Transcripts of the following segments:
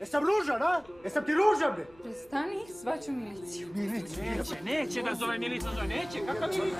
Jesam ružan, a? Jesam ti ružan, bre? Prestani, svaću miliciju. Miliciju? Neće, neće da zove miliciju, zove, neće, kako milicija?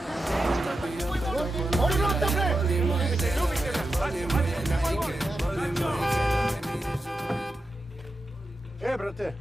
Oni vrata, bre! Ljubite. E, brate,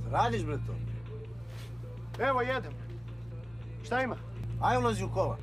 šta radiš, bre, to? Evo, jedem. Šta ima? Aj, ulazi u kola.